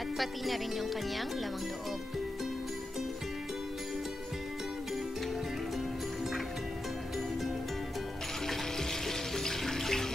at pati na rin yung kanyang lamang loob.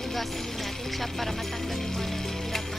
Hugasan din natin siya para matanggal yung mga natitira pa.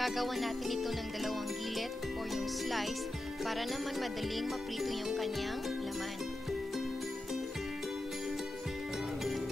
Gagawa natin ito ng dalawang gilid or yung slice para naman madaling maprito yung kanyang laman.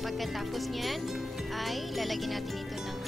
Pagkatapos niyan ay lalagyan natin ito ng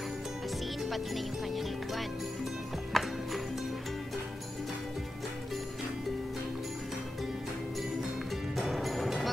asin pati na yung kanyang lutuan.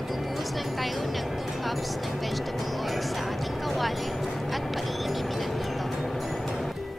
Magbubuhos lang tayo ng 2 cups ng vegetable oil sa ating kawali at paiinitin lang ito.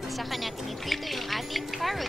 Saka natin iprito yung ating carrot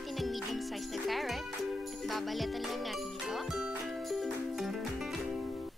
natin ng medium size na carrot at babalatan lang natin ito.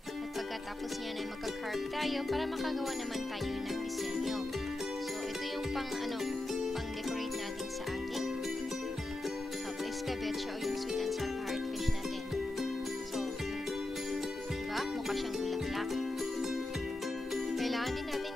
At pagkatapos niyan ay magka-carve tayo para makagawa naman tayo ng disenyo. So, ito yung pang ano, pang decorate natin sa ating uh, escabeche o yung sweet and sour heart fish natin. So, diba? Mukha siyang bulaklak. Kailangan din natin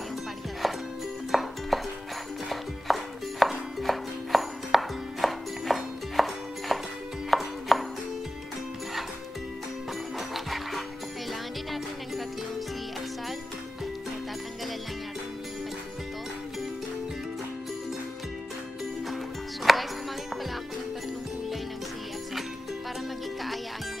para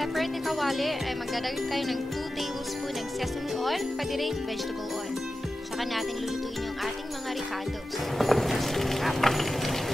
Separate na kawali ay magdadagdag tayo ng 2 tablespoon ng sesame oil, pati rin vegetable oil. Saka natin lulutuin yung ating mga ricados. Magigisa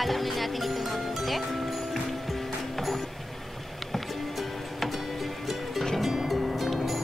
Ihalo na natin ito mabuti.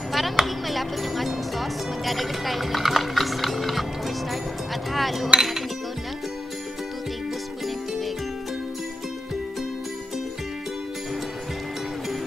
Para maging malapot yung ating sauce, magdadagdag tayo ng 1 teaspoon ng cornstarch at haluan natin ito ng 2 tablespoon ng tubig.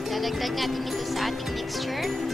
Dadagdag natin ito sa ating mixture.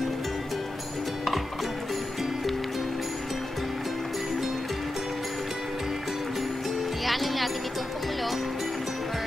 Lang natin itong kumulo or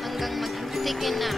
hanggang maging thicken na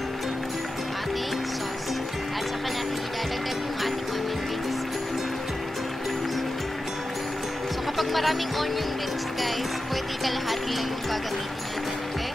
yung ating sauce. At saka natin idadagdag yung ating onion rings. So kapag maraming onion rings guys, pwede kalahati lang yung gagamitin natin, okay?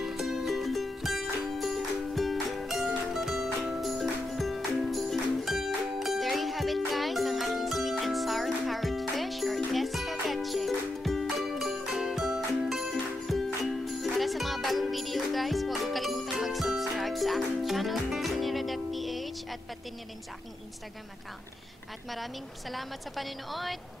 Sa mga bagong video guys, huwag kalimutan mag-subscribe sa aking channel, Kusinera.ph at pati na rin sa aking Instagram account. At maraming salamat sa panonood.